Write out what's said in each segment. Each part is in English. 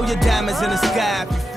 Throw your diamonds in the sky. if you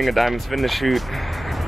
doing a diamonds fitness shoot.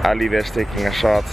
Ali there's taking a shot.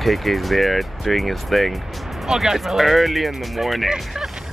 KK's there doing his thing. Oh gosh, It's my leg. early in the morning.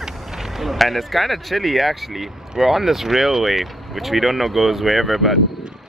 And it's kind of chilly actually. We're on this railway, which we don't know goes wherever, but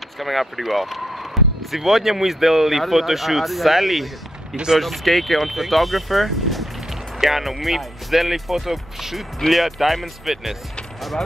it's coming out pretty well. Сегодня мы сделали фотошут с Али и тоже с KK, он фотографер. Ja, ну мы сделали фотошут для Diamonds Fitness.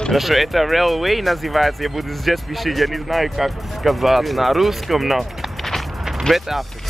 Хорошо, это Railway называется, я буду здесь пишить, я не знаю как сказать на русском, но в это Африка.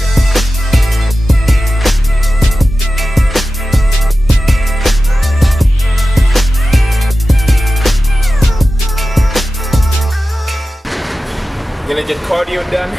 Gonna get cardio done.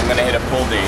I'm gonna hit a pull day.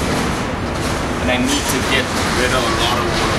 And I need to get rid of a lot of water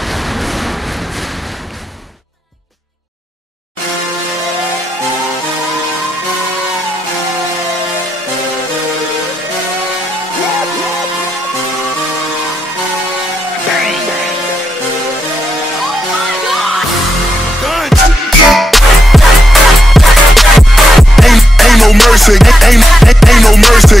Mercy, ain't, ain't, ain't no mercy.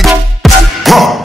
Huh.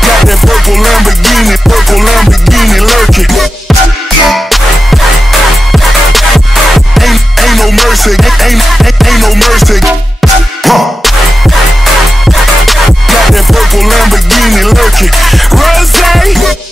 Got that purple Lamborghini, purple Lamborghini lurking. Ain't, ain't no mercy, ain't, ain't, ain't no mercy. Huh. Got that purple Lamborghini lurking. Rose!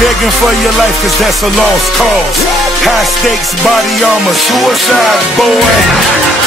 Begging for your life, cause that's a lost cause. High stakes, body armor, suicide, boy.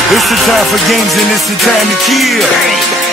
It's the time for games and it's the time to kill.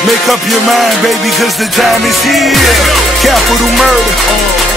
Make up your mind, baby, cause the time is here. Capital murder,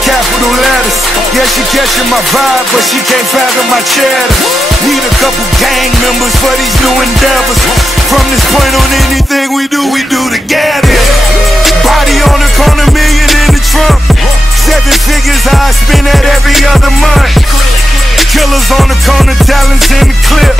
capital letters. Yeah, she catching my vibe, but she can't fathom my cheddar. Need a couple gang members for these new endeavors. From this point on, anything we do, we do together. Body on the corner, million in the trunk. Seven figures I spend that every other month. Killers on the corner, talents in the clip.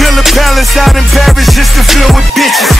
Build a palace out in Paris just to fill with bitches.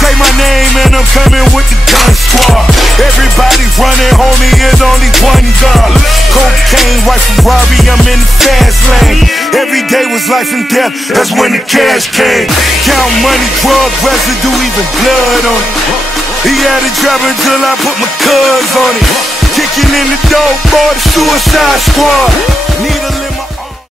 Say my name and I'm coming with the gun squad. Everybody running, homie, is only one gun. Cocaine, white Ferrari, I'm in the fast lane. Every day was life and death, that's when the cash came. Count money, drug residue, even blood on it. He had it driving till I put my cuz on it. Kicking in the door, boy, the suicide squad. Needle in my arm.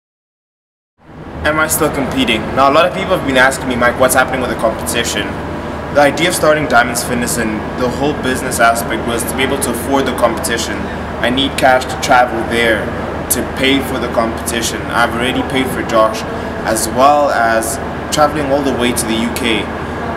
Am I still competing? Now, a lot of people have been asking me, Mike, what's happening with the competition? The idea of starting Diamonds Fitness and the whole business aspect was to be able to afford the competition. I need cash to travel there to pay for the competition. I've already paid for Josh, as well as traveling all the way to the UK.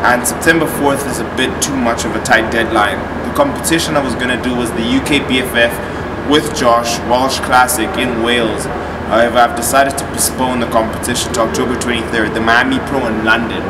And September 4th is a bit too much of a tight deadline. The competition I was going to do was the UK BFF with Josh Walsh Classic in Wales. However, I've decided to postpone the competition to October 23rd, the Miami Pro in London.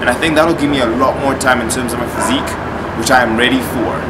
And I think that'll give me a lot more time in terms of my physique, which I am ready for.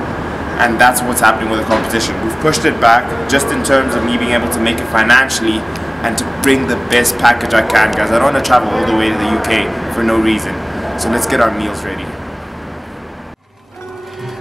And that's what's happening with the competition. We've pushed it back just in terms of me being able to make it financially and to bring the best package I can, guys. I don't want to travel all the way to the UK for no reason. So let's get our meals ready.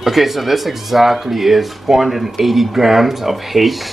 Okay, so this exactly is 480 grams of hake.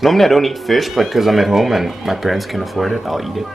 Normally I don't eat fish, but because I'm at home and my parents can afford it, I'll eat it.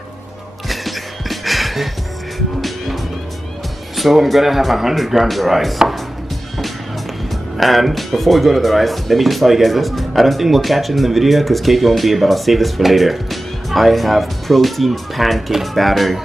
so I'm gonna have 100 grams of rice. And before we go to the rice, let me just tell you guys this. I don't think we'll catch it in the video because cake won't be, but I'll save this for later. I have protein pancake batter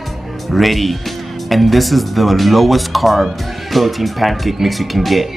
ready. And this is the lowest carb protein pancake mix you can get.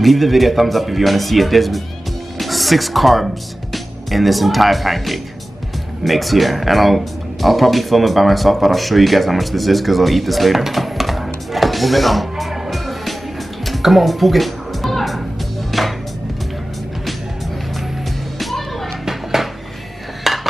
Leave the video a thumbs up if you want to see it. There's six carbs in this entire pancake mix here. And I'll I'll probably film it by myself, but I'll show you guys how much this is because I'll eat this later. Moving on. Come on, Poogie.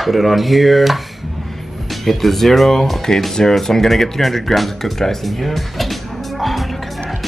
Put it on here. Hit the zero. Okay, it's zero. So I'm gonna get 300 grams of cooked rice in here. Oh, look at that.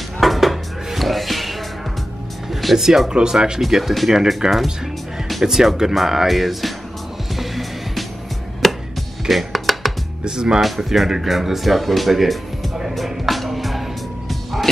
Let's see how close I actually get to 300 grams. Let's see how good my eye is. Okay, this is my eye for 300 grams. Let's see how close I get.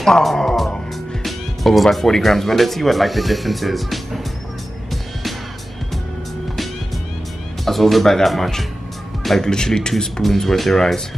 Oh, over by 40 grams. But let's see what like the difference is. I was over by that much. Like literally two spoons worth of rice.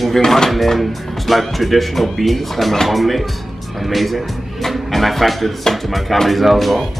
Moving on and then like traditional beans that my mom makes. Amazing. And I factor this into my calories as well.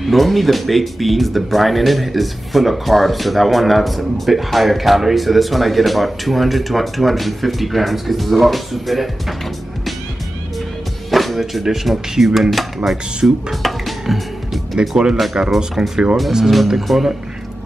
Normally the baked beans, the brine in it is full of carbs. So that one that's a bit higher calorie. So this one I get about 200 to 250 grams because there's a lot of soup in it. This is a traditional Cuban like soup. They call it like arroz con frijoles is what they mm. call it.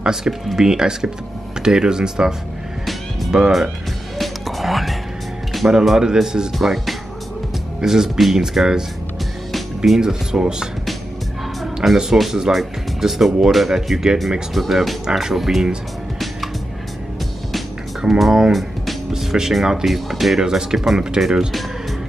I skipped bean, I skipped the potatoes and stuff, but but a lot of this is like this is beans, guys. Beans with sauce, and the sauce is like just the water that you get mixed with the actual beans. Come on, just fishing out these potatoes. I skip on the potatoes,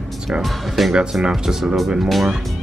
so I think that's enough. Just a little bit more.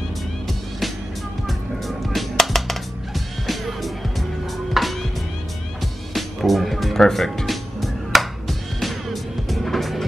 Perfect.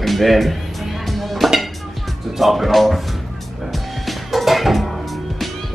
And then, to top it off,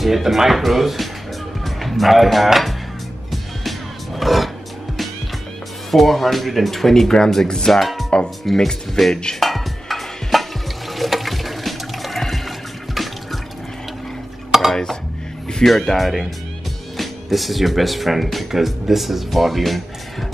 you hit the micros. I have 420 grams exact of mixed veg. Guys, if you are dieting, this is your best friend because this is volume.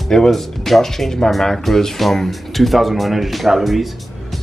There was Josh changed my macros from 2,100 calories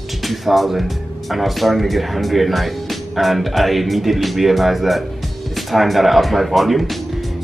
to 2,000, and I was starting to get hungry at night. And I immediately realized that it's time that I up my volume.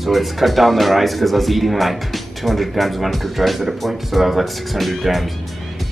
So it's cut down the rice because I was eating like 200 grams of uncooked rice at a point, so that was like 600 grams.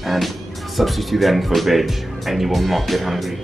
And substitute that in for veg, and you will not get hungry.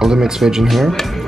All the mixed veg in here.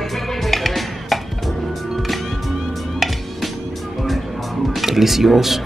Delicioso.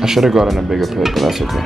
I should have gotten a bigger plate, but that's okay.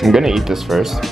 I'm gonna eat this first.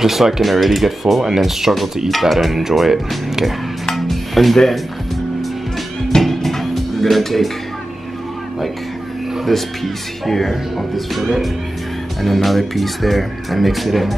Just so I can already get full and then struggle to eat that and enjoy it. Okay. And then I'm gonna take like this piece here of this fillet and another piece there and mix it in.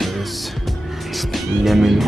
This lemon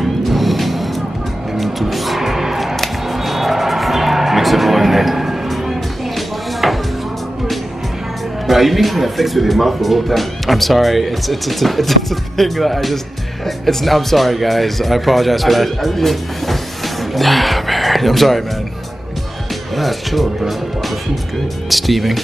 lemon juice. Mix it all in there. Bro, are you making a fix with your mouth the whole time? I'm sorry. It's it's it's a, it's, it's a thing that I just. It's. I'm sorry, guys. I apologize for that. I'm sorry, man. Yeah, it's chill, bro. The food's good. Steaming.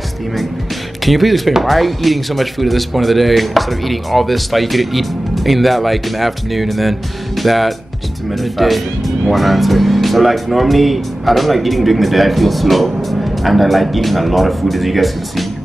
Steaming. Can you please explain why are you eating so much food at this point of the day instead of eating all this? Like you could eat in that like in the afternoon and then that Intermittent fasting. One answer. So like normally, I don't like eating during the day. I feel slow, and I like eating a lot of food, as you guys can see.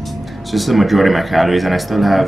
So this is the majority of my calories, and I still have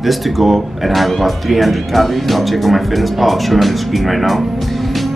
this to go, and I have about 300 calories. I'll check on MyFitnessPal. I'll show you on the screen right now.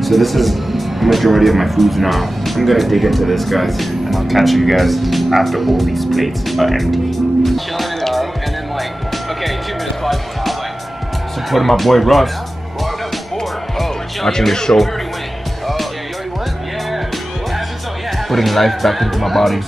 So this is the majority of my foods now. I'm gonna dig into this, guys, and I'll catch you guys after all these plates are empty. chilling in the and then like, okay, two minutes five. I Supporting my boy Russ. well, no, before. We're chilling. Watching yeah, the we- show. We already went. Oh, yeah, you already went. Yeah. What happened? So yeah. Putting life back into my body.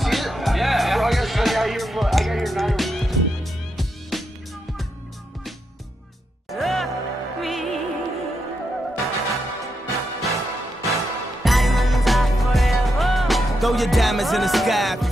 Sky